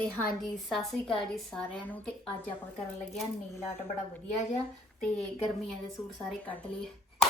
ਤੇ ਹਾਂਜੀ, ਸਤਿ ਸ੍ਰੀ ਅਕਾਲ ਜੀ ਸਾਰਿਆਂ ਨੂੰ ਤੇ ਅੱਜ ਆਪਾਂ ਕਰਨ ਲੱਗੇ ਆ ਨੇਲ ਆਰਟ ਬੜਾ ਵਧੀਆ ਜਿਹਾ ਤੇ ਗਰਮੀਆਂ ਦੇ ਸੂਟ ਸਾਰੇ ਕੱਢ ਲਏ।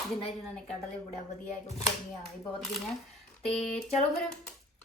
ਜਿੰਨਾ ਜਿਨ੍ਹਾਂ ਨੇ ਕੱਢ ਲਏ ਬੜਾ ਵਧੀਆ ਹੈ ਕਿਉਂਕਿ ਗਰਮੀਆਂ ਆ ਹੀ ਬਹੁਤ ਗਈਆਂ। ਤੇ ਚਲੋ ਫਿਰ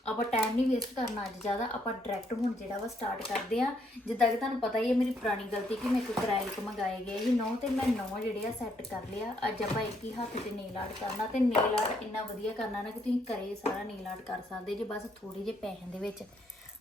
ਆਪਾਂ ਟਾਈਮ ਨਹੀਂ ਵੇਸਟ ਕਰਨਾ ਅੱਜ ਜ਼ਿਆਦਾ, ਆਪਾਂ ਡਾਇਰੈਕਟ ਹੁਣ ਜਿਹੜਾ ਵਾ ਸਟਾਰਟ ਕਰਦੇ ਆ ਜਿੱਦਾਂ ਕਿ ਤੁਹਾਨੂੰ ਪਤਾ ਹੀ ਹੈ ਮੇਰੀ ਪੁਰਾਣੀ ਗਲਤੀ ਕਿ ਮੇਰੇ ਕੋਲ ਕਰਾਇਲਕ ਮੰਗਾਏ ਗਏ ਸੀ ਨੌ ਤੇ ਮੈਂ ਨੌ ਜਿਹੜੇ ਆ ਸੈੱਟ ਕਰ ਲਿਆ। ਅੱਜ ਆਪਾਂ ਇੱਕ ਹੀ ਹੱਥ ਤੇ ਨੇਲ ਆਰਟ ਕਰਨਾ ਤੇ ਨੇਲ ਆਰਟ ਇੰਨਾ ਵਧੀਆ ਕਰਨਾ ਨਾ ਕਿ ਤੁਸੀਂ ਘਰੇ ਸਾਰਾ ਨੇਲ ਆਰਟ ਕਰ ਸਕਦੇ ਜੇ ਬਸ ਥੋੜੇ ਜਿਹੇ ਪੈਸਿਆਂ ਦੇ ਵਿੱਚ।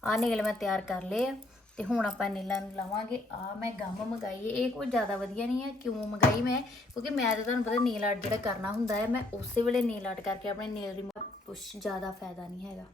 ਆ ਨੇਲ ਮੈਂ ਤਿਆਰ ਕਰ ਲਏ ਆ ਤੇ ਹੁਣ ਆਪਾਂ ਨੀਲਾਂ ਨੂੰ ਲਾਵਾਂਗੇ। ਆ ਮੈਂ ਗਮ ਮੰਗਾਈ ਇਹ ਕੋਈ ਜ਼ਿਆਦਾ ਵਧੀਆ ਨਹੀਂ ਹੈ ਕਿਉਂ ਮੰਗਾਈ ਮੈਂ? ਕਿਉਂਕਿ ਮੈਂ ਤਾਂ ਤੁਹਾਨੂੰ ਪਤਾ ਨੇਲ ਆਰਟ ਜਿਹੜਾ ਕਰਨਾ ਹੁੰਦਾ ਹੈ ਮੈਂ ਉਸੇ ਵੇਲੇ ਨੇਲ ਆਰਟ ਕਰਕੇ ਆਪਣੇ ਨੇਲ ਰਿਮੂਵ ਕੁਛ ਜ਼ਿਆਦਾ ਫਾਇਦਾ ਨਹੀਂ ਹੈਗਾ।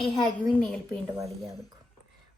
ਇਹ ਹੈਗੀ ਵੀ ਨੇਲ ਪੇਂਟ ਵਾਲੀ ਆ, ਦੇਖੋ।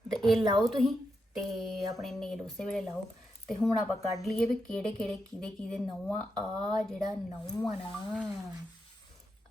ਤੇ ਇਹ ਲਾਓ ਤੁਸੀਂ ਤੇ ਆਪਣੇ ਨੇਲ ਉਸੇ ਵੇਲੇ ਲਾਓ। ਤੇ ਹੁਣ ਆਪਾਂ ਕੱਢ ਲਈਏ ਵੀ ਕਿਹੜੇ ਕਿਹੜੇ ਕਿਹਦੇ ਕਿਹਦੇ ਨੌ ਆ। ਆ ਜਿਹੜਾ ਨੌ ਆ ਨਾ,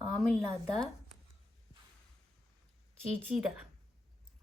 ਆ ਮੈਨੂੰ ਲੱਗਦਾ ਚੀਚੀ ਦਾ।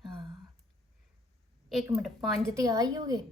ਹਾਂ। ਇੱਕ ਮਿੰਟ, ਪੰਜ ਤੇ ਆ ਹੀ ਹੋ ਗਏ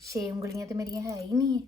ਛੇ ਉਂਗਲੀਆਂ ਤੇ ਮੇਰੀਆਂ ਹੈ ਹੀ ਨਹੀਂ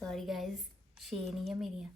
ਸੌਰੀ ਗਾਇਜ਼ ਛੇ ਨਹੀਂ ਹੈ ਮੇਰੀਆਂ।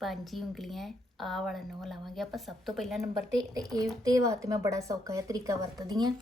ਪੰਜ ਹੀ ਉਂਗਲੀਆਂ ਹੈ ਆਹ ਵਾਲਾ ਨੋ ਲਾਵਾਂਗੇ ਆਪਾਂ ਸਭ ਤੋਂ ਪਹਿਲਾ ਨੰਬਰ ਤੇ। ਤੇ ਇਹ ਤੇ ਵਾਸਤੇ ਮੈਂ ਬੜਾ ਸੌਖਾ ਜਿਹਾ ਤਰੀਕਾ ਵਰਤਦੀ ਆ।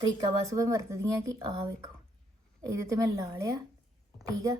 ਤਰੀਕਾ ਬਸ ਮੈਂ ਵਰਤਦੀ ਆ ਕਿ ਆਹ ਵੇਖੋ। ਇਹਦੇ ਤੇ ਮੈਂ ਲਾ ਲਿਆ। ਠੀਕ ਆ?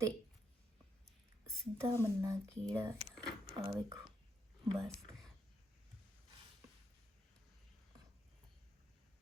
ਤੇ ਸਿੱਧਾ ਮੰਨਾ ਕਿਹੜਾ ਆਹ ਵੇਖੋ। ਬਸ।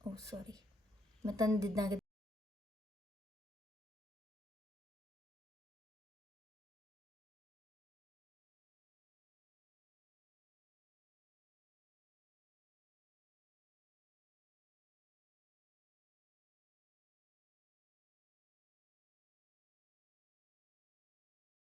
Oh, ਉਹ ਸੌਰੀ ਮੈਂ ਤੁਹਾਨੂੰ ਜਿੱਦਾਂ ਕਿ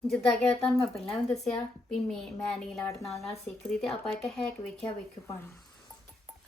ਜਿੱਦਾਂ ਕਿ ਤੁਹਾਨੂੰ ਮੈਂ ਪਹਿਲਾਂ ਵੀ ਦੱਸਿਆ ਵੀ ਮੈਂ ਮੈਂ ਨੀਲ ਆਰਟ ਨਾਲ ਨਾਲ ਸਿੱਖਦੀ ਤੇ ਆਪਾਂ ਇੱਕ ਹੈਕ ਵੇਖਿਆ ਵੇਖਿਓ ਪਾਣੀ।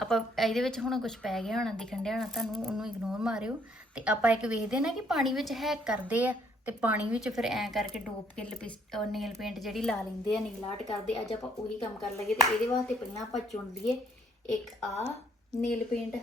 ਆਪਾਂ ਇਹਦੇ ਵਿੱਚ ਹੁਣ ਕੁਝ ਪੈ ਗਿਆ ਹੋਣਾ, ਦਿਖਣ ਡਿਆ ਹੋਣਾ, ਤੁਹਾਨੂੰ ਉਹਨੂੰ ਇਗਨੋਰ ਮਾਰਿਓ। ਤੇ ਆਪਾਂ ਇੱਕ ਵੇਖਦੇ ਨਾ ਕਿ ਪਾਣੀ ਵਿੱਚ ਹੈਕ ਕਰਦੇ ਆ, ਤੇ ਪਾਣੀ ਵਿੱਚ ਫਿਰ ਐਂ ਕਰਕੇ ਡੋਪ ਕੇ ਲਿਪਸਟ ਨੇਲ ਪੇਂਟ ਜਿਹੜੀ ਲਾ ਲੈਂਦੇ ਆ ਨੇਲ ਆਰਟ ਕਰਦੇ, ਅੱਜ ਆਪਾਂ ਉਹੀ ਕੰਮ ਕਰ ਲਈਏ ਤੇ ਇਹਦੇ ਵਾਸਤੇ ਪਹਿਲਾਂ ਆਪਾਂ ਚੁਣ ਲਈਏ ਇੱਕ ਆ ਨੇਲ ਪੇਂਟ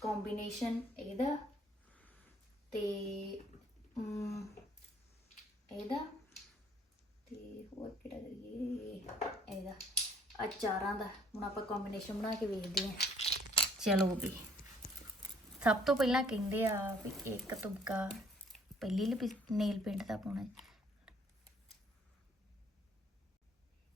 ਕੰਬੀਨੇਸ਼ਨ ਇਹਦਾ ਤੇ ਇਹਦਾ ਤੇ ਹੋਰ ਕਿਹੜਾ ਕਰੀਏ? ਇਹਦਾ ਚਾਰਾਂ ਦਾ। ਹੁਣ ਆਪਾਂ ਕੰਬੀਨੇਸ਼ਨ ਬਣਾ ਕੇ ਵੇਖਦੇ ਹਾਂ। ਚਲੋ ਵੀ। ਸਭ ਤੋਂ ਪਹਿਲਾਂ ਕਹਿੰਦੇ ਆ ਵੀ ਇੱਕ ਤੁਮਕਾ ਪਹਿਲੀ ਲਿਪ, ਨੇਲ ਪੇਂਟ ਦਾ ਪਾਉਣਾ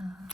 ਹਾਂ।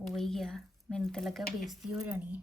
ਹੋ ਹੀ ਗਿਆ ਮੈਨੂੰ ਤਾਂ ਲੱਗਾ ਬੇਇੱਜ਼ਤੀ ਹੋ ਜਾਣੀ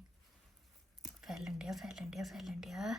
ਫੈਲਣ ਡਿਆ ਫੈਲਣ ਡਿਆ ਫੈਲਣ ਡਿਆ।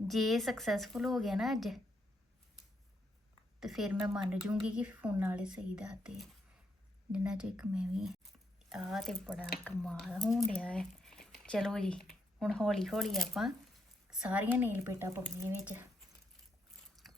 ਜੇ ਸਕਸੈਸਫੁਲ ਹੋ ਗਿਆ ਨਾ ਅੱਜ, ਤੇ ਫਿਰ ਮੈਂ ਮੰਨ ਜੂੰਗੀ ਕਿ ਫੋਨ ਵਾਲੇ ਸਹੀ ਦਾਤੇ ਜਿੰਨਾ ਚ ਇੱਕ ਮੈਂ ਵੀ ਆ ਤੇ ਬੜਾ ਕਮਾਲ ਹੋਣ ਡਿਆ ਹੈ। ਚਲੋ ਜੀ ਹੁਣ ਹੌਲੀ ਹੌਲੀ ਆਪਾਂ ਸਾਰੀਆਂ ਨੇਲ ਪੇਟਾਂ ਪਾਉਣੀਆਂ ਵਿੱਚ।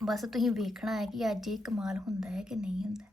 ਬਸ ਤੁਸੀਂ ਵੇਖਣਾ ਹੈ ਕਿ ਅੱਜ ਇਹ ਕਮਾਲ ਹੁੰਦਾ ਹੈ ਕਿ ਨਹੀਂ ਹੁੰਦਾ।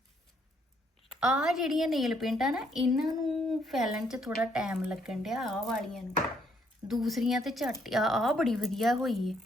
ਆ ਜਿਹੜੀਆਂ ਨੇਲ ਪੇਂਟਾਂ ਨਾ ਇਹਨਾਂ ਨੂੰ ਫੈਲਣ 'ਚ ਥੋੜਾ ਟਾਈਮ ਲੱਗਣ ਡਿਆ ਆ ਵਾਲੀਆਂ ਨੂੰ। ਦੂਸਰੀਆਂ ਤੇ ਝੱਟ ਆ ਆ ਬੜੀ ਵਧੀਆ ਹੋਈ ਹੈ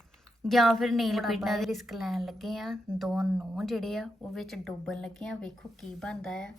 ਜਾਂ ਫਿਰ ਨੇਲ ਪੇਂਟਾਂ ਦੇ ਰਿਸਕ ਲੈਣ ਲੱਗੇ ਆ ਦੋ ਨੋ ਜਿਹੜੇ ਆ ਉਹ ਵਿੱਚ ਡੁੱਬਣ ਲੱਗੇ ਆ। ਵੇਖੋ ਕੀ ਬਣਦਾ ਆ।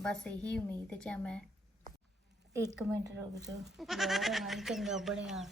ਬਸ ਇਹੀ ਉਮੀਦ ਚ ਆ ਮੈਂ। ਇੱਕ ਮਿੰਟ ਰੁਕ ਜਾਓ। ਯਾਰ ਹਾਂ ਚੰਗਾ ਬਣਿਆ।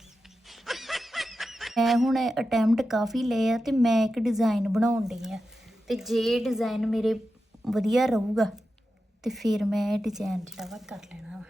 ਮੈਂ ਹੁਣ ਅਟੈਂਪਟ ਕਾਫੀ ਲਏ ਆ ਤੇ ਮੈਂ ਇੱਕ ਡਿਜ਼ਾਈਨ ਬਣਾਉਣ ਡਈ ਆ। ਤੇ ਜੇ ਡਿਜ਼ਾਈਨ ਮੇਰੇ ਵਧੀਆ ਰਹੂਗਾ, ਤੇ ਫਿਰ ਮੈਂ ਇਹ ਡਿਜ਼ਾਈਨ ਜਿਹੜਾ ਵਾ ਕਰ ਲੈਣਾ ਵਾ।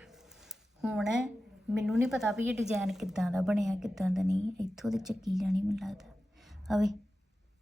ਹੁਣ ਮੈਨੂੰ ਨਹੀਂ ਪਤਾ ਵੀ ਇਹ ਡਿਜ਼ਾਈਨ ਕਿੱਦਾਂ ਦਾ ਬਣਿਆ, ਕਿੱਦਾਂ ਦਾ ਨਹੀਂ। ਇੱਥੋਂ ਤੇ ਚੱਕੀ ਜਾਣੀ ਮੈਨੂੰ ਲੱਗਦਾ। ਆਵੇ,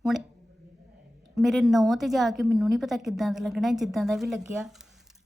ਹੁਣ ਮੇਰੇ ਨੌ ਤੇ ਜਾ ਕੇ ਮੈਨੂੰ ਨਹੀਂ ਪਤਾ ਕਿੱਦਾਂ ਦਾ ਲੱਗਣਾ, ਜਿੱਦਾਂ ਦਾ ਵੀ ਲੱਗਿਆ।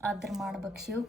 ਆਦਰ ਮਾਣ ਬਖਸ਼ਿਓ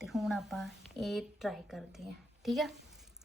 ਤੇ ਹੁਣ ਆਪਾਂ ਇਹ ਟਰਾਈ ਕਰਦੇ ਹਾਂ, ਠੀਕ ਆ?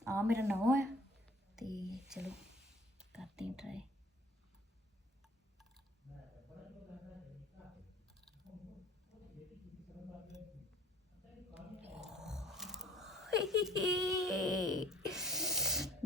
ਆ ਮੇਰਾ ਨੌ ਆ ਤੇ ਚਲੋ ਕਰਦੇ ਹਾਂ ਟਰਾਈ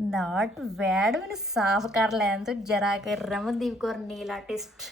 ਨਾਟ ਬੈਡ, ਮੈਨੂੰ ਸਾਫ਼ ਕਰ ਲੈਣ ਤੋਂ ਜਰਾ ਕੇ ਰਮਨਦੀਪ ਕੌਰ ਨੀਲ ਆਰਟਿਸਟ,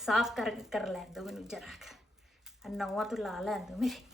ਸਾਫ਼ ਕਰ ਕਰ ਲੈਣ ਦੋ ਮੈਨੂੰ ਜਰਾ ਕੇ। ਨਵਾਂ ਤੋਂ ਲਾ ਲੈਣ ਦੋ ਮੇਰੇ।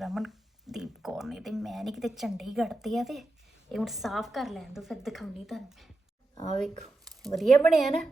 ਰਮਨਦੀਪ ਕੌਰ ਨੇ ਤੇ ਮੈਂ ਨਹੀਂ ਕਿਤੇ ਚੰਡੀਗੜ੍ਹ ਤੇ ਆ ਤੇ ਇਹ ਹੁਣ ਸਾਫ਼ ਕਰ ਲੈਣ ਦੋ, ਫਿਰ ਦਿਖਾਉਣੀ ਤੁਹਾਨੂੰ ਆ ਵੇਖੋ, ਵਧੀਆ ਬਣਿਆ ਨਾ।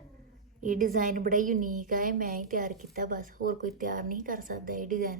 ਇਹ ਡਿਜ਼ਾਈਨ ਬੜਾ ਯੂਨੀਕ ਆ, ਇਹ ਮੈਂ ਹੀ ਤਿਆਰ ਕੀਤਾ ਬਸ, ਹੋਰ ਕੋਈ ਤਿਆਰ ਨਹੀਂ ਕਰ ਸਕਦਾ ਇਹ ਡਿਜ਼ਾਈਨ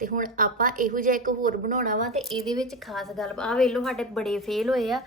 ਤੇ ਹੁਣ ਆਪਾਂ ਇਹੋ ਜਿਹਾ ਇੱਕ ਹੋਰ ਬਣਾਉਣਾ ਵਾ ਤੇ ਇਹਦੇ ਵਿੱਚ ਖਾਸ ਗੱਲ ਆ ਵੇਖ ਲਓ ਸਾਡੇ ਬੜੇ ਫੇਲ ਹੋਏ ਆ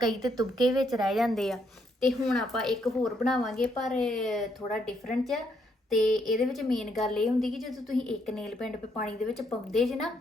ਕਈ ਤੇ ਤੁਬਕੇ ਵਿੱਚ ਰਹਿ ਜਾਂਦੇ ਆ। ਤੇ ਹੁਣ ਆਪਾਂ ਇੱਕ ਹੋਰ ਬਣਾਵਾਂਗੇ, ਪਰ ਥੋੜਾ ਡਿਫਰੈਂਟ ਆ ਤੇ ਇਹਦੇ ਵਿੱਚ ਮੇਨ ਗੱਲ ਇਹ ਹੁੰਦੀ ਕਿ ਜਦੋਂ ਤੁਸੀਂ ਇੱਕ ਨੇਲ ਪੈਂਟ ਪਾਣੀ ਦੇ ਵਿੱਚ ਪਾਉਂਦੇ ਜੇ ਨਾ,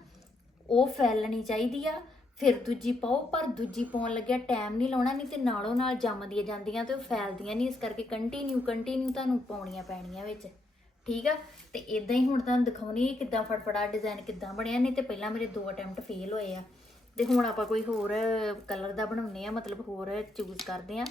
ਉਹ ਫੈਲਣੀ ਚਾਹੀਦੀ ਆ, ਫਿਰ ਦੂਜੀ ਪਾਓ, ਪਰ ਦੂਜੀ ਪਾਉਣ ਲੱਗਿਆ ਟਾਈਮ ਨਹੀਂ ਲਾਉਣਾ, ਨਹੀਂ ਤੇ ਨਾਲੋਂ ਨਾਲ ਜੰਮਦੀਆਂ ਜਾਂਦੀਆਂ ਤੇ ਉਹ ਫੈਲਦੀਆਂ ਨਹੀਂ, ਇਸ ਕਰਕੇ ਕੰਟੀਨਿਊ ਕੰਟੀਨਿਊ ਤੁਹਾਨੂੰ ਪਾਉਣੀਆਂ ਪੈਣੀਆਂ ਵਿੱਚ। ਠੀਕ ਆ? ਤੇ ਇਦਾਂ ਹੀ ਹੁਣ ਤੁਹਾਨੂੰ ਦਿਖਾਉਣੀ ਕਿੱਦਾਂ ਫਟਫੜਾ ਡਿਜ਼ਾਈਨ ਕਿੱਦਾਂ ਬਣਿਆ, ਨਹੀਂ ਤੇ ਪਹਿਲਾਂ ਮੇਰੇ ਦੋ ਅਟੈਂਪਟ ਫੇਲ ਹੋਏ ਆ। ਤੇ ਹੁਣ ਆਪਾਂ ਕੋਈ ਹੋਰ ਕਲਰ ਦਾ ਬਣਾਉਂਦੇ ਆ, ਮਤਲਬ ਹੋਰ ਚੂਜ਼ ਕਰਦੇ ਆ।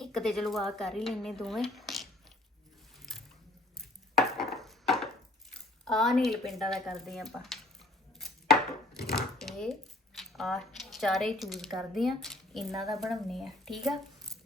ਇੱਕ ਤੇ ਚਲੋ ਆ ਕਰ ਹੀ ਲੈਨੇ ਦੋਵੇਂ। ਆ ਨੀਲ ਪਿੰਡਾਂ ਦਾ ਕਰਦੇ ਆ ਆਪਾਂ। ਤੇ ਆ ਚਾਰੇ ਚੂਜ਼ ਕਰਦੇ ਆ, ਇਹਨਾਂ ਦਾ ਬਣਾਉਨੇ ਆ, ਠੀਕ ਆ?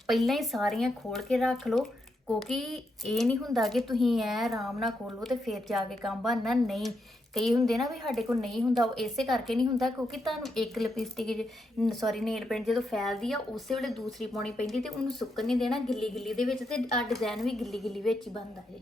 ਪਹਿਲਾਂ ਹੀ ਸਾਰੀਆਂ ਖੋਲ ਕੇ ਰੱਖ ਲਓ, ਕਿਉਂਕਿ ਇਹ ਨਹੀਂ ਹੁੰਦਾ ਕਿ ਤੁਸੀਂ ਐ ਆਰਾਮ ਨਾਲ ਖੋਲੋ ਤੇ ਫਿਰ ਜਾ ਕੇ ਕੰਮ ਬਣਨਾ ਨਹੀਂ। ਕਈ ਹੁੰਦੇ ਨਾ ਵੀ ਸਾਡੇ ਕੋਲ ਨਹੀਂ ਹੁੰਦਾ, ਉਹ ਇਸੇ ਕਰਕੇ ਨਹੀਂ ਹੁੰਦਾ, ਕਿਉਂਕਿ ਤੁਹਾਨੂੰ ਇੱਕ ਲਿਪਸਟਿਕ ਸੌਰੀ ਨੇਲ ਪੇਂਟ ਜਦੋਂ ਫੈਲਦੀ ਆ, ਉਸੇ ਵੇਲੇ ਦੂਸਰੀ ਪਾਉਣੀ ਪੈਂਦੀ ਤੇ ਉਹਨੂੰ ਸੁੱਕਣ ਨਹੀਂ ਦੇਣਾ ਗਿੱਲੀ ਗਿੱਲੀ ਦੇ ਵਿੱਚ ਤੇ ਆ ਡਿਜ਼ਾਈਨ ਵੀ ਗਿੱਲੀ ਗਿੱਲੀ ਵਿੱਚ ਹੀ ਬਣਦਾ ਜੇ।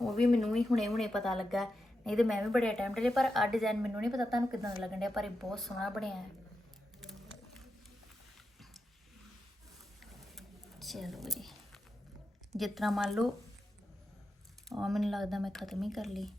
ਉਹ ਵੀ ਮੈਨੂੰ ਹੀ ਹੁਣੇ ਹੁਣੇ ਪਤਾ ਲੱਗਾ। ਨਹੀਂ ਤੇ ਮੈਂ ਵੀ ਬੜੇ ਅਟੈਂਪਟ ਲਏ ਪਰ ਆ ਡਿਜ਼ਾਈਨ ਮੈਨੂੰ ਨਹੀਂ ਪਤਾ ਤੁਹਾਨੂੰ ਕਿਦਾਂ ਦਾ ਲੱਗਣ ਡਿਆ, ਪਰ ਇਹ ਬਹੁਤ ਸੋਹਣਾ ਬਣਿਆ ਹੈ। ਚਲੋ ਜੀ। ਜਿਸ ਤਰ੍ਹਾਂ ਮੰਨ ਲਓ ਆ ਮੈਨੂੰ ਲੱਗਦਾ ਮੈਂ ਖਤਮ ਹੀ ਕਰ ਲਈ।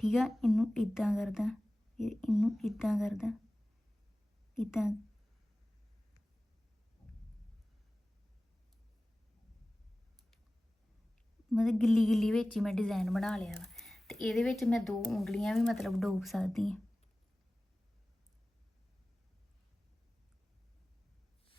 ਠੀਕ ਆ? ਇਹਨੂੰ ਇਦਾਂ ਕਰਦਾ, ਇਹ- ਇਹਨੂੰ ਇਦਾਂ ਕਰਦਾ। ਇਦਾਂ ਮਤਲਬ ਗਿੱਲੀ ਗਿੱਲੀ ਵਿੱਚ ਹੀ ਮੈਂ ਡਿਜ਼ਾਈਨ ਬਣਾ ਲਿਆ ਵਾ। ਤੇ ਇਹਦੇ ਵਿੱਚ ਮੈਂ ਦੋ ਉਂਗਲੀਆਂ ਵੀ ਮਤਲਬ ਡੋਬ ਸਕਦੀ ਹਾਂ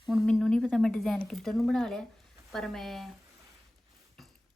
ਹੁਣ ਮੈਨੂੰ ਨਹੀਂ ਪਤਾ ਮੈਂ ਡਿਜ਼ਾਈਨ ਕਿੱਧਰ ਨੂੰ ਬਣਾ ਲਿਆ, ਪਰ ਮੈਂ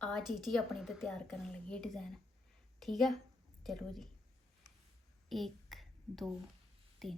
ਆ ਚੀਜ਼ ਹੀ ਆਪਣੀ ਤੇ ਤਿਆਰ ਕਰਨ ਲੱਗੀ ਡਿਜ਼ਾਈਨ ਠੀਕ ਆ? ਚਲੋ ਜੀ। 1 2 3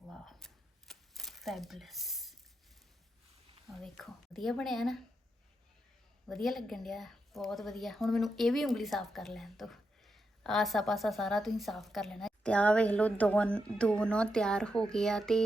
ਵਾਹ ਫੈਬੂਲਸ ਆ ਵੇਖੋ, ਵਧੀਆ ਬਣਿਆ ਨਾ। ਵਧੀਆ ਲੱਗਣ ਡਿਆ, ਬਹੁਤ ਵਧੀਆ। ਹੁਣ ਮੈਨੂੰ ਇਹ ਵੀ ਉਂਗਲੀ ਸਾਫ਼ ਕਰ ਲੈਣ ਤੋਂ ਆਸਾ ਪਾਸਾ ਸਾਰਾ ਤੁਸੀਂ ਸਾਫ਼ ਕਰ ਲੈਣਾ। ਤੇ ਆ ਵੇਖ ਲਓ ਦੋ ਦੋਨੋਂ ਤਿਆਰ ਹੋ ਗਏ ਆ ਤੇ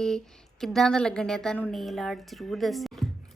ਕਿੱਦਾਂ ਦਾ ਲੱਗਣ ਡਿਆ? ਤੁਹਾਨੂੰ ਨੇਲ ਆਰਟ ਜ਼ਰੂਰ ਦੱਸ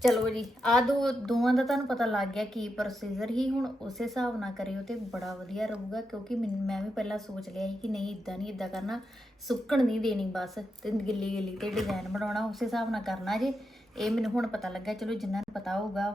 ਚਲੋ ਜੀ ਆ ਦੋ, ਦੋਵਾਂ ਦਾ ਤੁਹਾਨੂੰ ਪਤਾ ਲੱਗ ਗਿਆ ਕੀ ਪ੍ਰੋਸੀਜਰ ਹੀ ਹੁਣ ਉਸੇ ਹਿਸਾਬ ਨਾਲ ਕਰਿਓ ਤੇ ਬੜਾ ਵਧੀਆ ਰਹੂਗਾ, ਕਿਉਂਕਿ ਮੈਨੂੰ, ਮੈਂ ਵੀ ਪਹਿਲਾਂ ਸੋਚ ਲਿਆ ਸੀ ਕਿ ਨਹੀਂ ਇਦਾਂ ਨਹੀਂ ਇਦਾਂ ਕਰਨਾ, ਸੁੱਕਣ ਨਹੀਂ ਦੇਣੀ ਬਸ, ਤੇ ਗਿੱਲੀ ਗਿੱਲੀ ਤੇ ਡਿਜ਼ਾਈਨ ਬਣਾਉਣਾ, ਉਸੇ ਹਿਸਾਬ ਨਾਲ ਕਰਨਾ ਜੇ, ਇਹ ਮੈਨੂੰ ਹੁਣ ਪਤਾ ਲੱਗਾ, ਚਲੋ ਜਿਨ੍ਹਾਂ ਨੂੰ ਪਤਾ ਹੋਊਗਾ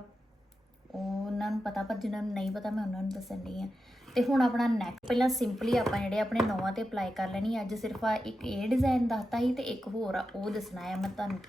ਉਹ ਉਹਨਾਂ ਨੂੰ ਪਤਾ, ਪਰ ਜਿਨ੍ਹਾਂ ਨੂੰ ਨਹੀਂ ਪਤਾ ਮੈਂ ਉਹਨਾਂ ਨੂੰ ਦੱਸਣ ਦੀ ਆ ਤੇ ਹੁਣ ਆਪਣਾ ਨੈਕ ਪਹਿਲਾਂ ਸਿੰਪਲੀ ਆਪਾਂ ਜਿਹੜੇ ਆਪਣੇ ਨੌਵਾਂ ਤੇ ਅਪਲਾਈ ਕਰ ਲੈਣੀ, ਅੱਜ ਸਿਰਫ ਆ ਇੱਕ ਇਹ ਡਿਜ਼ਾਈਨ ਦੱਸਤਾ ਸੀ ਤੇ ਇੱਕ ਹੋਰ ਆ, ਉਹ ਦੱਸਣਾ ਆ ਮੈਂ ਤੁਹਾਨੂੰ।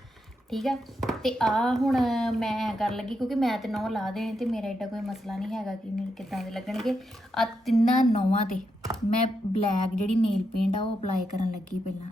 ਠੀਕ ਆ? ਤੇ ਆ ਹੁਣ ਮੈਂ ਕਰ ਲੱਗੀ ਕਿਉਂਕਿ ਮੈਂ ਤੇ ਨੌ ਲਾ ਦੇਣੇ ਤੇ ਮੇਰਾ ਏਡਾ ਕੋਈ ਮਸਲਾ ਨਹੀਂ ਹੈਗਾ ਕਿ ਮੇਰੇ ਕਿੱਦਾਂ ਦੇ ਲੱਗਣਗੇ। ਆ ਤਿੰਨਾਂ ਨੌਵਾਂ ਤੇ ਮੈਂ ਬਲੈਕ ਜਿਹੜੀ ਨੇਲ ਪੇਂਟ ਆ ਉਹ ਅਪਲਾਈ ਕਰਨ ਲੱਗੀ ਪਹਿਲਾਂ।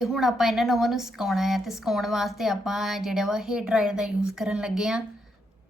ਤੇ ਹੁਣ ਆਪਾਂ ਇਹਨਾਂ ਨੌਵਾਂ ਨੂੰ ਸੁਕਾਉਣਾ ਹੈ ਤੇ ਸੁਕਾਉਣ ਵਾਸਤੇ ਆਪਾਂ ਜਿਹੜਾ ਵਾ ਹੇਅਰ ਡਰਾਇਰ ਦਾ ਯੂਜ਼ ਕਰਨ ਲੱਗੇ ਆ।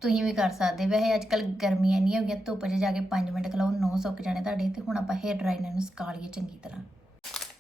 ਤੁਸੀਂ ਵੀ ਕਰ ਸਕਦੇ ਵੈਸੇ ਅੱਜ ਕੱਲ ਗਰਮੀਆਂ ਨਹੀਂ ਹੋ ਗਈਆਂ ਧੁੱਪ 'ਚ ਜਾ ਕੇ 5 ਮਿੰਟ ਖਲਾਓ ਨੌ ਸੁੱਕ ਜਾਣੇ ਤੁਹਾਡੇ ਤੇ ਹੁਣ ਆਪਾਂ ਹੇਅਰ ਡਰਾਇਰ ਨੂੰ ਸੁਕਾ ਲਈਏ ਚੰਗੀ ਤਰ੍ਹਾਂ।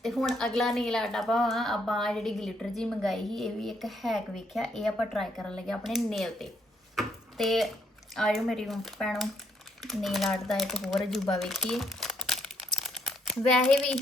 ਤੇ ਹੁਣ ਅਗਲਾ ਨੇਲ ਆਰਟ ਆਪਾਂ ਆਪਾਂ ਆਹ ਜਿਹੜੀ ਗਲਿਟਰ ਜੀ ਮੰਗਾਈ ਸੀ, ਇਹ ਵੀ ਇੱਕ ਹੈਕ ਵੇਖਿਆ, ਇਹ ਆਪਾਂ ਟਰਾਈ ਕਰਨ ਲੱਗੇ ਆਪਣੇ ਨੇਲ ਤੇ। ਤੇ ਆਇਓ ਮੇਰੀ ਭੈਣੋ, ਨੇਲ ਆਰਟ ਦਾ ਇੱਕ ਹੋਰ ਅਜੂਬਾ ਵੇਖੀਏ। ਵੈਸੇ ਵੀ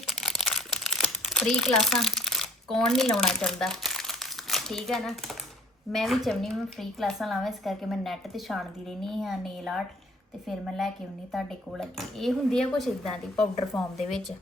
ਫ੍ਰੀ ਕਲਾਸਾਂ ਕੌਣ ਨਹੀਂ ਲਾਉਣਾ ਚਾਹੁੰਦਾ, ਠੀਕ ਹੈ ਨਾ? ਮੈਂ ਵੀ ਚਾਹੁੰਦੀ ਮੈਂ ਫ੍ਰੀ ਕਲਾਸਾਂ ਲਾਵਾਂ, ਇਸ ਕਰਕੇ ਮੈਂ ਨੈਟ ਤੇ ਛਾਣਦੀ ਰਹਿੰਦੀ ਹਾਂ ਨੇਲ ਆਰਟ ਤੇ ਫਿਰ ਮੈਂ ਲੈ ਕੇ ਆਉਣੀ ਤੁਹਾਡੇ ਕੋਲ ਅੱਗੇ। ਇਹ ਹੁੰਦੀ ਆ ਕੁਛ ਇਦਾਂ ਦੀ ਪਾਊਡਰ ਫਾਰਮ ਦੇ ਵਿੱਚ।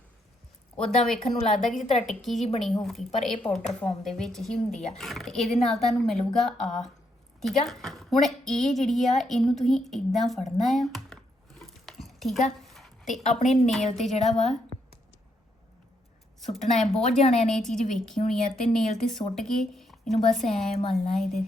ਉਦਾਂ ਵੇਖਣ ਨੂੰ ਲੱਗਦਾ ਕਿ ਜਿਸ ਤਰ੍ਹਾਂ ਟਿੱਕੀ ਜੀ ਬਣੀ ਹੋਊਗੀ, ਪਰ ਇਹ ਪਾਊਡਰ ਫਾਰਮ ਦੇ ਵਿੱਚ ਹੀ ਹੁੰਦੀ ਆ ਤੇ ਇਹਦੇ ਨਾਲ ਤੁਹਾਨੂੰ ਮਿਲੂਗਾ ਆ, ਠੀਕ ਆ? ਹੁਣ ਇਹ ਜਿਹੜੀ ਆ, ਇਹਨੂੰ ਤੁਸੀਂ ਇਦਾਂ ਫੜਨਾ ਆ, ਠੀਕ ਆ? ਤੇ ਆਪਣੇ ਨੇਲ ਤੇ ਜਿਹੜਾ ਵਾ ਸੁੱਟਣਾ ਹੈ, ਬਹੁਤ ਜਾਣਿਆਂ ਨੇ ਇਹ ਚੀਜ਼ ਵੇਖੀ ਹੋਣੀ ਆ ਤੇ ਨੇਲ ਤੇ ਸੁੱਟ ਕੇ ਇਹਨੂੰ ਬਸ ਐ ਮਲਣਾ ਇਹਦੇ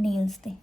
ਨੇਲਸ ਤੇ।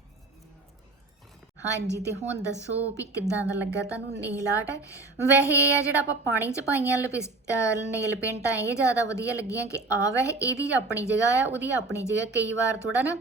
ਹਾਂਜੀ, ਤੇ ਹੁਣ ਦੱਸੋ ਵੀ ਕਿੱਦਾਂ ਦਾ ਲੱਗਾ? ਤੁਹਾਨੂੰ ਨੇਲ ਆਰਟ ਵੈਸੇ ਇਹ ਆ ਜਿਹੜਾ ਆਪਾਂ ਪਾਣੀ ਚ ਪਾਈਆਂ ਨੇਲ ਪੇਂਟਾਂ ਇਹ ਜ਼ਿਆਦਾ ਵਧੀਆ ਲੱਗੀਆਂ ਕਿ ਆ ਵੈਸੇ ਇਹਦੀ ਆਪਣੀ ਜਗ੍ਹਾ ਆ, ਉਹਦੀ ਆਪਣੀ ਜਗ੍ਹਾ। ਕਈ ਵਾਰ ਥੋੜਾ ਨਾ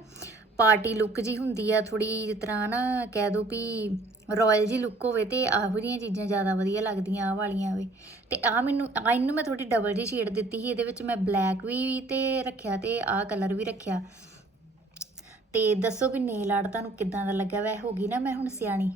ਪਾਰਟੀ ਲੁੱਕ ਜੀ ਹੁੰਦੀ ਆ ਥੋੜੀ ਜਿਸ ਤਰ੍ਹਾਂ ਨਾ ਕਹਿ ਦੋ ਵੀ ਰਾਇਲ ਜੀ ਲੁੱਕ ਹੋਵੇ ਤੇ ਆਹੋ ਜਿਹੀਆਂ ਚੀਜ਼ਾਂ ਜ਼ਿਆਦਾ ਵਧੀਆ ਲੱਗਦੀਆਂ ਆ ਵਾਲੀਆਂ ਵੇ। ਤੇ ਆ ਮੈਨੂੰ ਆ ਇਹਨੂੰ ਮੈਂ ਥੋੜੀ ਡਬਲ ਜੀ ਸ਼ੇਡ ਦਿੱਤੀ ਸੀ, ਇਹਦੇ ਵਿੱਚ ਮੈਂ ਬਲੈਕ ਵੀ ਤੇ ਰੱਖਿਆ ਤੇ ਆ ਕਲਰ ਵੀ ਰੱਖਿਆ। ਤੇ ਦੱਸੋ ਵੀ ਨੇਲ ਆਰਟ ਤੁਹਾਨੂੰ ਕਿੱਦਾਂ ਦਾ ਲੱਗਾ? ਵੈ ਹੋ ਗਈ ਨਾ ਮੈਂ ਹੁਣ ਸਿਆਣੀ।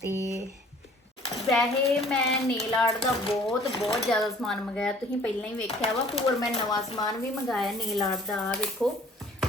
ਤੇ ਵੈਸੇ ਮੈਂ ਨੇਲ ਆਰਟ ਦਾ ਬਹੁਤ ਬਹੁਤ ਜ਼ਿਆਦਾ ਸਮਾਨ ਮੰਗਾਇਆ। ਤੁਸੀਂ ਪਹਿਲਾਂ ਹੀ ਵੇਖਿਆ ਵਾ, ਹੋਰ ਮੈਂ ਨਵਾਂ ਸਮਾਨ ਵੀ ਮੰਗਾਇਆ ਨੇਲ ਆਰਟ ਦਾ। ਆ ਵੇਖੋ।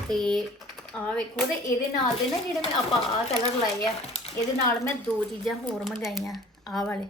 ਤੇ ਆ ਵੇਖੋ ਤੇ ਇਹਦੇ ਨਾਲ ਦੇ ਨਾ ਜਿਹੜੇ ਮੈਂ ਆਪਾਂ ਆ ਕਲਰ ਲਾਏ ਆ, ਇਹਦੇ ਨਾਲ ਮੈਂ ਦੋ ਚੀਜ਼ਾਂ ਹੋਰ ਮੰਗਾਈਆਂ ਆ ਵਾਲੇ।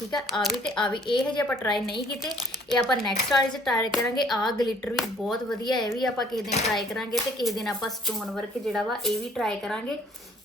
ਠੀਕ ਆ ਆ ਵੀ ਤੇ ਆ ਵੀ। ਇਹ ਹਜੇ ਆਪਾਂ ਟਰਾਈ ਨਹੀਂ ਕੀਤੇ। ਇਹ ਆਪਾਂ ਨੈਕਸਟ ਵਾਲੇ ਚ ਟਰਾਈ ਕਰਾਂਗੇ। ਆ ਗਲਿਟਰ ਵੀ ਬਹੁਤ ਵਧੀਆ ਹੈ ਇਹ ਵੀ ਆਪਾਂ ਕਿਸੇ ਦਿਨ ਟਰਾਈ ਕਰਾਂਗੇ ਤੇ ਕਿਸੇ ਦਿਨ ਆਪਾਂ ਸਟੋਨ ਵਰਕ ਜਿਹੜਾ ਵਾ, ਇਹ ਵੀ ਟਰਾਈ ਕਰਾਂਗੇ।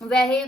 ਵੈਸੇ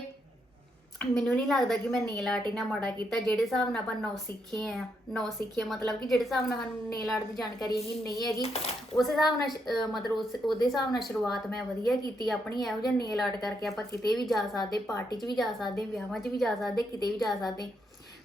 ਮੈਨੂੰ ਨਹੀਂ ਲੱਗਦਾ ਕਿ ਮੈਂ ਨੇਲ ਆਰਟ ਇਹਨਾਂ ਮਾੜਾ ਕੀਤਾ, ਜਿਹੜੇ ਹਿਸਾਬ ਨਾਲ ਆਪਾਂ ਨੌ ਸਿੱਖੇ ਆ। ਨੌ ਸਿੱਖੇ ਮਤਲਬ ਕਿ ਜਿਹੜੇ ਹਿਸਾਬ ਨਾਲ ਸਾਨੂੰ ਨੇਲ ਆਰਟ ਦੀ ਜਾਣਕਾਰੀ ਇੰਨੀ ਨਹੀਂ ਹੈਗੀ, ਉਸ ਹਿਸਾਬ ਨਾਲ ਅਹ ਮਤਲਬ ਉਸ, ਉਹਦੇ ਹਿਸਾਬ ਨਾਲ ਸ਼ੁਰੂਆਤ ਮੈਂ ਵਧੀਆ ਕੀਤੀ। ਆਪਣੀ ਇਹੋ ਜਿਹਾ ਨੇਲ ਆਰਟ ਕਰਕੇ ਆਪਾਂ ਕਿਤੇ ਵੀ ਜਾ ਸਕਦੇ ਪਾਰਟੀ 'ਚ ਵੀ ਜਾ ਸਕਦੇ, ਵਿਆਹਾਂ 'ਚ ਵੀ ਜਾ ਸਕਦੇ, ਕਿਤੇ ਵੀ ਜਾ ਸਕਦੇ।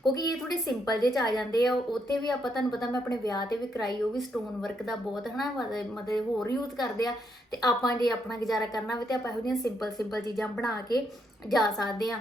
ਕਿਉਂਕਿ ਇਹ ਥੋੜੇ ਸਿੰਪਲ ਜੇ ਚ ਆ ਜਾਂਦੇ ਆ, ਉੱਥੇ ਵੀ ਆਪਾਂ ਤੁਹਾਨੂੰ ਪਤਾ, ਮੈਂ ਆਪਣੇ ਵਿਆਹ ਤੇ ਵੀ ਕਰਾਈ, ਉਹ ਵੀ ਸਟੋਨ ਵਰਕ ਦਾ ਬਹੁਤ ਹਨਾ ਮਤਲਬ ਮਤਲਬ ਹੋਰ ਯੂਜ਼ ਕਰਦੇ ਆ, ਤੇ ਆਪਾਂ ਜੇ ਆਪਣਾ ਗੁਜ਼ਾਰਾ ਕਰਨਾ ਹੋਵੇ ਤੇ ਆਪਾਂ ਇਹੋ ਜਿਹੀਆਂ ਸਿੰਪਲ ਸਿੰਪਲ ਚੀਜ਼ਾਂ ਬਣਾ ਕੇ ਜਾ ਸਕਦੇ ਆ।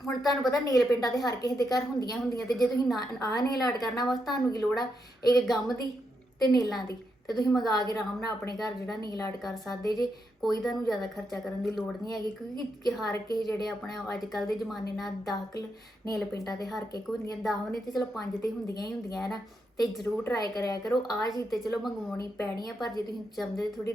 ਹੁਣ ਤੁਹਾਨੂੰ ਪਤਾ ਨੇਲ ਪਿੰਡਾਂ ਤੇ ਹਰ ਕਿਸੇ ਦੇ ਘਰ ਹੁੰਦੀਆਂ ਹੁੰਦੀਆਂ ਤੇ ਜੇ ਤੁਸੀਂ ਨਾ, ਆਹ ਨੇਲ ਆਰਟ ਕਰਨਾ ਵਾ, ਤੁਹਾਨੂੰ ਕੀ ਲੋੜ ਆ? ਇੱਕ ਗਮ ਦੀ ਤੇ ਨੇਲਾਂ ਦੀ। ਤੇ ਤੁਸੀਂ ਮੰਗਾ ਕੇ ਆਰਾਮ ਨਾਲ ਆਪਣੇ ਘਰ ਜਿਹੜਾ ਨੇਲ ਆਰਟ ਕਰ ਸਕਦੇ ਜੇ। ਕੋਈ ਤੁਹਾਨੂੰ ਜ਼ਿਆਦਾ ਖਰਚਾ ਕਰਨ ਦੀ ਲੋੜ ਨਹੀਂ ਹੈਗੀ, ਕਿਉਂਕਿ ਕਿ ਹਰ ਕਿਸੇ ਜਿਹੜੇ ਆਪਣੇ ਅੱਜ ਕੱਲ ਦੇ ਜ਼ਮਾਨੇ ਨਾਲ ਦਾਖਲ ਨੇਲ ਪੇਂਟਾਂ ਤੇ ਹਰ ਕਿਸੇ ਹੁੰਦੀਆਂ 10 ਨੇ ਤੇ ਚਲੋ ਪੰਜ ਤੇ ਹੁੰਦੀਆਂ ਹੀ ਹੁੰਦੀਆਂ, ਹੈ ਨਾ? ਤੇ ਜਰੂਰ ਟਰਾਈ ਕਰਿਆ ਕਰੋ। ਆਹ ਚੀਜ਼ ਤੇ ਚਲੋ ਮੰਗਵਾਉਣੀ ਪੈਣੀ ਆ, ਪਰ ਜੇ ਤੁਸੀਂ ਚਾਹੁੰਦੇ ਥੋੜੀ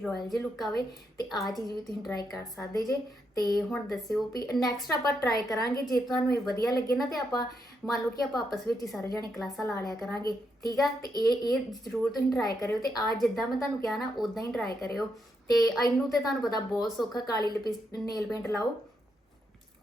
ਰਾਇਲ ਜਿਹੀ ਲੁੱਕ ਆਵੇ, ਤੇ ਆਹ ਚੀਜ਼ ਵੀ ਤੁਸੀਂ ਟਰਾਈ ਕਰ ਸਕਦੇ ਜੇ। ਤੇ ਹੁਣ ਦੱਸਿਓ ਵੀ ਨੈਕਸਟ ਆਪਾਂ ਟਰਾਈ ਕਰਾਂਗੇ, ਜੇ ਤੁਹਾਨੂੰ ਇਹ ਵਧੀਆ ਲੱਗੇ ਨਾ, ਤੇ ਆਪਾਂ ਮੰਨ ਲਓ ਕਿ ਆਪਾਂ ਆਪਸ ਵਿੱਚ ਹੀ ਸਾਰੇ ਜਣੇ ਕਲਾਸਾਂ ਲਾ ਲਿਆ ਕਰਾਂਗੇ, ਠੀਕ ਆ? ਤੇ ਇਹ ਇਹ ਜ਼ਰੂਰ ਤੁਸੀਂ ਟਰਾਈ ਕਰਿਓ, ਤੇ ਆ ਜਿੱਦਾਂ ਮੈਂ ਤੁਹਾਨੂੰ ਕਿਹਾ ਨਾ ਉਦਾਂ ਹੀ ਟਰਾਈ ਕਰਿਓ। ਤੇ ਇਹਨੂੰ ਤੇ ਤੁਹਾਨੂੰ ਪਤਾ ਬਹੁਤ ਸੌਖਾ, ਕਾਲੀ ਲਿਪਸਟਿਕ ਨੇਲ ਪੇਂਟ ਲਾਓ,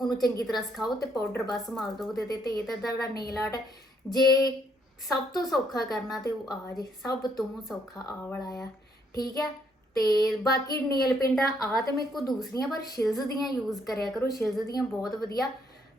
ਉਹਨੂੰ ਚੰਗੀ ਤਰ੍ਹਾਂ ਸਿਖਾਓ ਤੇ ਪਾਊਡਰ ਬਸ ਮਲ ਦੋ ਉਹਦੇ ਤੇ ਤੇ ਇਹ ਤਾਂ ਜਿਹੜਾ ਨੇਲ ਆਰਟ ਜੇ ਸਭ ਤੋਂ ਸੌਖਾ ਕਰਨਾ ਤੇ ਉਹ ਆ ਜੇ, ਸਭ ਤੋਂ ਸੌਖਾ ਆ ਵਾਲਾ ਆ, ਠੀਕ ਹੈ? ਤੇ ਬਾਕੀ ਨੇਲ ਪਿੰਡਾਂ ਆ ਤੇ ਮੇਰੇ ਕੋ ਦੂਸਰੀਆਂ, ਪਰ ਸ਼ਿਲਜ਼ ਦੀਆਂ ਯੂਜ਼ ਕਰਿਆ ਕਰੋ, ਸ਼ਿਲਜ਼ ਦੀਆਂ ਬਹੁਤ ਵਧੀਆ।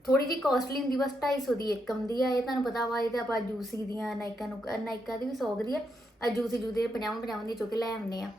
ਥੋੜੀ ਜੀ ਕਾਸਟਲੀ ਹੁੰਦੀ, ਬਸ 250 ਦੀ ਇੱਕ ਆਉਂਦੀ ਆ, ਇਹ ਤੁਹਾਨੂੰ ਪਤਾ ਵਾ, ਇਹ ਤਾਂ ਆਪਾਂ ਜੂਸੀ ਦੀਆਂ, ਨਾਇਕਾ ਨੂੰ, ਨਾਇਕਾ ਦੀ ਵੀ 100 ਦੀ ਆ ਆ ਜੂਸੀ ਜੂ ਦੇ 50 50 ਦੀ ਚੁੱਕ ਕੇ ਲੈ ਆਉਂਦੇ ਆ।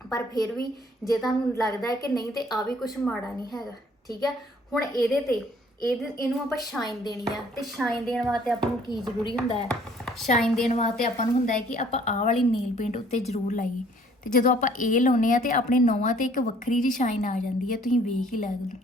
ਪਰ ਫਿਰ ਵੀ ਜੇ ਤੁਹਾਨੂੰ ਲੱਗਦਾ ਹੈ ਕਿ ਨਹੀਂ ਤੇ ਆ ਵੀ ਕੁਝ ਮਾੜਾ ਨਹੀਂ ਹੈਗਾ, ਠੀਕ ਹੈ? ਹੁਣ ਇਹਦੇ ਤੇ ਇਹਦੇ, ਇਹਨੂੰ ਆਪਾਂ ਸ਼ਾਈਨ ਦੇਣੀ ਆ। ਤੇ ਸ਼ਾਈਨ ਦੇਣ ਵਾਸਤੇ ਆਪਾਂ ਨੂੰ ਕੀ ਜ਼ਰੂਰੀ ਹੁੰਦਾ ਹੈ? ਸ਼ਾਈਨ ਦੇਣ ਵਾਸਤੇ ਆਪਾਂ ਨੂੰ ਹੁੰਦਾ ਹੈ ਕਿ ਆਪਾਂ ਆਹ ਵਾਲੀ ਨੀਲ ਪੇਂਟ ਉੱਤੇ ਜ਼ਰੂਰ ਲਾਈਏ। ਤੇ ਜਦੋਂ ਆਪਾਂ ਇਹ ਲਾਉਨੇ ਆ ਤੇ ਆਪਣੇ ਨੌਵਾਂ ਤੇ ਇੱਕ ਵੱਖਰੀ ਜੀ ਸ਼ਾਈਨ ਆ ਜਾਂਦੀ ਹੈ, ਤੁਸੀਂ ਵੇਖ ਹੀ ਲੱਗਦੇ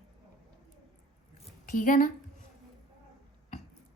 ਠੀਕ ਹੈ ਨਾ?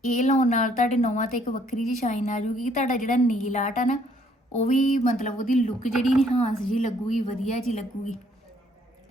ਇਹ ਲਾਉਣ ਨਾਲ ਤੁਹਾਡੇ ਨੌਵਾਂ ਤੇ ਇੱਕ ਵੱਖਰੀ ਜੀ ਸ਼ਾਈਨ ਆ ਜੂਗੀ ਕਿ ਤੁਹਾਡਾ ਜਿਹੜਾ ਨੀਲ ਆਰਟ ਆ ਨਾ, ਉਹ ਵੀ ਮਤਲਬ ਉਹਦੀ ਲੁੱਕ ਜਿਹੜੀ ਨਿਹਾਂਸ ਜੀ ਲੱਗੂਗੀ, ਵਧੀਆ ਜੀ ਲੱਗੂਗੀ।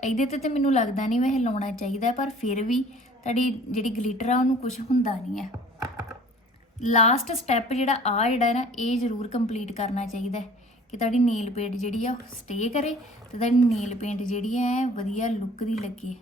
ਇਹਦੇ ਤੇ ਤੇ ਮੈਨੂੰ ਲੱਗਦਾ ਨਹੀਂ ਵੈਸੇ ਲਾਉਣਾ ਚਾਹੀਦਾ, ਪਰ ਫਿਰ ਵੀ ਤੁਹਾਡੀ ਜਿਹੜੀ ਗਲੀਟਰ ਆ, ਉਹਨੂੰ ਕੁਝ ਹੁੰਦਾ ਨਹੀਂ ਹੈ। ਲਾਸਟ ਸਟੈਪ ਜਿਹੜਾ ਆ ਜਿਹੜਾ ਹੈ ਨਾ, ਇਹ ਜ਼ਰੂਰ ਕੰਪਲੀਟ ਕਰਨਾ ਚਾਹੀਦਾ ਕਿ ਤੁਹਾਡੀ ਨੇਲ ਪੇਂਟ ਜਿਹੜੀ ਆ ਸਟੇ ਕਰੇ ਤੇ ਤੁਹਾਡੀ ਨੇਲ ਪੇਂਟ ਜਿਹੜੀ ਹੈ, ਵਧੀਆ ਲੁੱਕ ਦੀ ਲੱਗੇ।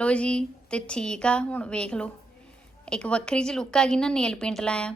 ਲੋ ਜੀ, ਤੇ ਠੀਕ ਆ, ਹੁਣ ਵੇਖ ਲਓ। ਇੱਕ ਵੱਖਰੀ ਜਿਹੀ ਲੁੱਕ ਆ ਗਈ ਨਾ ਨੇਲ ਪੇਂਟ ਲਾਇਆ।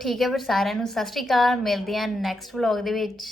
ਠੀਕ ਹੈ ਫਿਰ ਸਾਰਿਆਂ ਨੂੰ, ਸਤਿ ਸ਼੍ਰੀ ਅਕਾਲ, ਮਿਲਦੇ ਆ ਨੈਕਸਟ ਵਲੌਗ ਦੇ ਵਿੱਚ।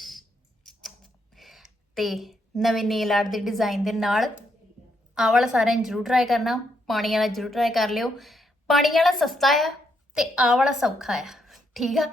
ਤੇ ਨਵੇਂ ਨੇਲ ਆਰਟ ਦੇ ਡਿਜ਼ਾਈਨ ਦੇ ਨਾਲ ਆਹ ਵਾਲਾ ਸਾਰਿਆਂ ਨੇ ਜ਼ਰੂਰ ਟਰਾਈ ਕਰਨਾ ਪਾਣੀ ਵਾਲਾ ਜ਼ਰੂਰ ਟਰਾਈ ਕਰ ਲਿਓ। ਪਾਣੀ ਵਾਲਾ ਸਸਤਾ ਆ ਤੇ ਆਹ ਵਾਲਾ ਸੌਖਾ ਆ, ਠੀਕ ਆ?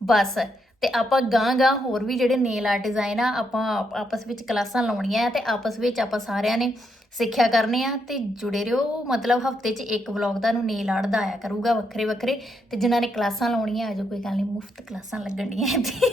ਬਸ, ਤੇ ਆਪਾਂ ਗਾਂ ਗਾਂ ਹੋਰ ਵੀ ਜਿਹੜੇ ਨੇਲ ਆਰਟ ਡਿਜ਼ਾਈਨ ਆ, ਆਪਾਂ ਆਪ- ਆਪਸ ਵਿੱਚ ਕਲਾਸਾਂ ਲਾਉਣੀਆਂ ਆ ਤੇ ਆਪਸ ਵਿੱਚ ਆਪਾਂ ਸਾਰਿਆਂ ਨੇ ਸਿੱਖਿਆ ਕਰਨੇ ਆ ਤੇ ਜੁੜੇ ਰਹੋ। ਮਤਲਬ ਹਫ਼ਤੇ 'ਚ ਇੱਕ ਵਲੌਗ ਤੁਹਾਨੂੰ ਨੇਲ ਆਰਟ ਦਾ ਆਇਆ ਕਰੂਗਾ ਵੱਖਰੇ ਵੱਖਰੇ ਤੇ ਜਿਨ੍ਹਾਂ ਨੇ ਕਲਾਸਾਂ ਲਾਉਣੀਆਂ ਆਜੋ ਕੋਈ ਗੱਲ ਨਹੀਂ, ਮੁਫਤ ਕਲਾਸਾਂ ਲੱਗਣ ਡੀਆਂ ਇੱਥੇ,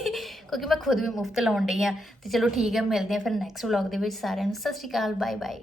ਕਿਉਂਕਿ ਮੈਂ ਖੁਦ ਵੀ ਮੁਫਤ ਲਾਉਣ ਡਈ ਆ। ਤੇ ਚਲੋ ਠੀਕ ਹੈ ਮਿਲਦੇ ਆ ਫਿਰ ਨੈਕਸਟ ਵਲੌਗ ਦੇ ਵਿੱਚ ਸਾਰਿਆਂ ਨੂੰ। ਸਤਿ ਸ਼੍ਰੀ ਅਕਾਲ ਬਾਏ ਬਾਏ